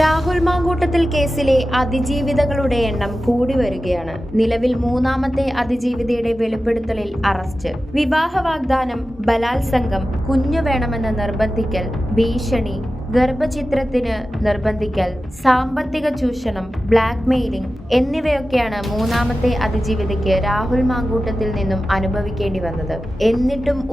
രാഹുൽ മാങ്കൂട്ടത്തിൽ കേസിലെ അതിജീവിതകളുടെ എണ്ണം കൂടി വരികയാണ്. നിലവിൽ മൂന്നാമത്തെ അതിജീവിതയുടെ വെളിപ്പെടുത്തലിൽ അറസ്റ്റ്. വിവാഹ വാഗ്ദാനം ബലാത്സംഗം കുഞ്ഞു വേണമെന്ന് നിർബന്ധിക്കൽ ഭീഷണി ഗർഭചിത്രത്തിന് നിർബന്ധിക്കൽ സാമ്പത്തിക ചൂഷണം ബ്ലാക്ക് മെയിലിംഗ് എന്നിവയൊക്കെയാണ് മൂന്നാമത്തെ അതിജീവിതയ്ക്ക് രാഹുൽ മാങ്കൂട്ടത്തിൽ നിന്നും അനുഭവിക്കേണ്ടി വന്നത്. എന്നിട്ടും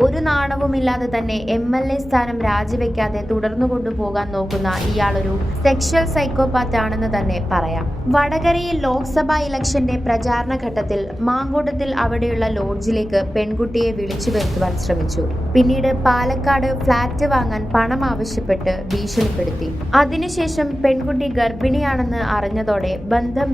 ഒരു നാണവുമില്ലാതെ തന്നെ എം എൽ എ സ്ഥാനം രാജിവെക്കാതെ തുടർന്നു കൊണ്ടുപോകാൻ നോക്കുന്ന ഇയാളൊരു സെക്ഷൽ സൈക്കോപാത്ത് ആണെന്ന് തന്നെ പറയാം. വടകരയിൽ ലോക്സഭാ ഇലക്ഷന്റെ പ്രചാരണ ഘട്ടത്തിൽ മാങ്കൂട്ടത്തിൽ അവിടെയുള്ള ലോഡ്ജിലേക്ക് പെൺകുട്ടിയെ വിളിച്ചു വരുത്തുവാൻ ശ്രമിച്ചു. പിന്നീട് പാലക്കാട് ഫ്ളാറ്റ് വാങ്ങാൻ പണം ആവശ്യപ്പെട്ട് ഭീഷണിപ്പെടുത്തി. അതിനുശേഷം പെൺകുട്ടി ഗർഭിണിയാണെന്ന് അറിഞ്ഞതോടെ ബന്ധം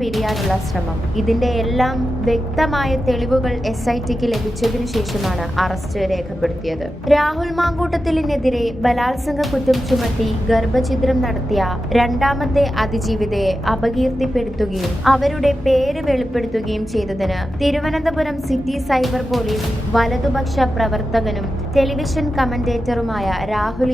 പിരിയാനുള്ള ശ്രമം. ഇതിന്റെ എല്ലാം വ്യക്തമായ തെളിവുകൾ എസ് ഐ ടിക്ക് ലഭിച്ചതിനു ശേഷമാണ് അറസ്റ്റ് രേഖപ്പെടുത്തിയത്. രാഹുൽ മാങ്കൂട്ടത്തിലിനെതിരെ ബലാത്സംഗ കുറ്റം ചുമത്തി ഗർഭഛിദ്രം നടത്തിയ രണ്ടാമത്തെ അതിജീവിതയെ അപകീർത്തിപ്പെടുത്തുകയും അവരുടെ പേര് വെളിപ്പെടുത്തുകയും ചെയ്തതിന് തിരുവനന്തപുരം സിറ്റി സൈബർ പോലീസ് വലതുപക്ഷ പ്രവർത്തകനും ടെലിവിഷൻ കമന്റേറ്ററുമായ രാഹുൽ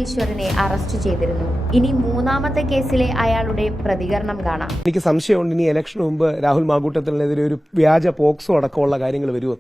ഈശ്വരനെ അറസ്റ്റ് ചെയ്തിരുന്നു. ഇനി മൂന്നാമത്തെ കേസിലെ അയാളുടെ പ്രതികരണം കാണാം. എനിക്ക് സംശയമുണ്ട്. ഇനി ഇലക്ഷന് മുമ്പ് രാഹുൽ മാങ്കൂട്ടത്തിനെതിരെ ഒരു വ്യാജ പോക്സോ അടക്കമുള്ള കാര്യങ്ങൾ വരുമോ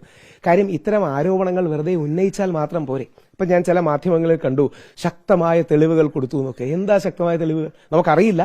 കാര്യം ഇത്തരം ആരോപണങ്ങൾ വെറുതെ ഉന്നയിച്ചാൽ മാത്രം പോരെ. ഇപ്പൊ ഞാൻ ചില മാധ്യമങ്ങളിൽ കണ്ടു. ശക്തമായ തെളിവുകൾ കൊടുത്തു എന്നൊക്കെ. എന്താ ശക്തമായ തെളിവുകൾ? നമുക്കറിയില്ല.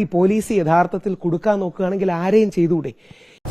ഈ പോലീസ് യഥാർത്ഥത്തിൽ കൊടുക്കാൻ നോക്കുകയാണെങ്കിൽ ആരെയും ചെയ്തുകൂടെ?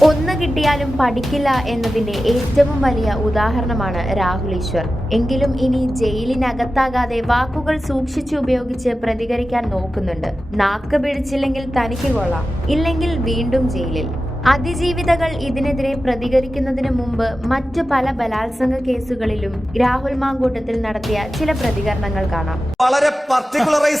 ഒന്ന് കിട്ടിയാലും പഠിക്കില്ല എന്നതിന്റെ ഏറ്റവും വലിയ ഉദാഹരണമാണ് രാഹുൽ ഈശ്വർ. എങ്കിലും ഇനി ജയിലിനകത്താകാതെ വാക്കുകൾ സൂക്ഷിച്ചു ഉപയോഗിച്ച് പ്രതികരിക്കാൻ നോക്കുന്നുണ്ട്. നാക്ക് പിടിച്ചില്ലെങ്കിൽ തനിക്ക് കൊള്ളാം ഇല്ലെങ്കിൽ വീണ്ടും ജയിലിൽ. അതിജീവിതകൾ ഇതിനെതിരെ പ്രതികരിക്കുന്നതിന് മുമ്പ് മറ്റു പല ബലാത്സംഗ കേസുകളിലും രാഹുൽ മാങ്കൂട്ടത്തിൽ നടത്തിയ ചില പ്രതികരണങ്ങൾ കാണാം. വളരെ പർട്ടിക്കുലറൈസ്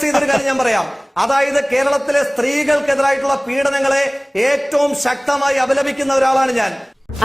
ചെയ്തൊരു കാര്യം ഞാൻ പറയാം. അതായത് കേരളത്തിലെ സ്ത്രീകൾക്കെതിരായിട്ടുള്ള പീഡനങ്ങളെ ഏറ്റവും ശക്തമായി അപലപിക്കുന്ന ഒരാളാണ് ഞാൻ.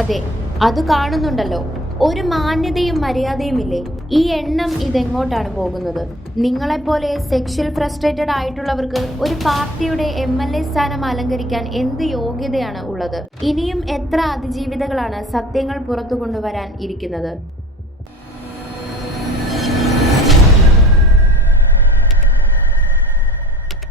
അതെ അത് കാണുന്നുണ്ടല്ലോ. ഒരു മാന്യതയും മര്യാദയും ഇല്ലേ? ഈ എണ്ണം ഇതെങ്ങോട്ടാണ് പോകുന്നത്? നിങ്ങളെപ്പോലെ സെക്ഷൽ ഫ്രസ്ട്രേറ്റഡ് ആയിട്ടുള്ളവർക്ക് ഒരു പാർട്ടിയുടെ എം എൽ എ സ്ഥാനം അലങ്കരിക്കാൻ എന്ത് യോഗ്യതയാണ് ഉള്ളത്? ഇനിയും എത്ര അതിജീവിതകളാണ് സത്യങ്ങൾ പുറത്തു കൊണ്ടുവരാൻ ഇരിക്കുന്നത്?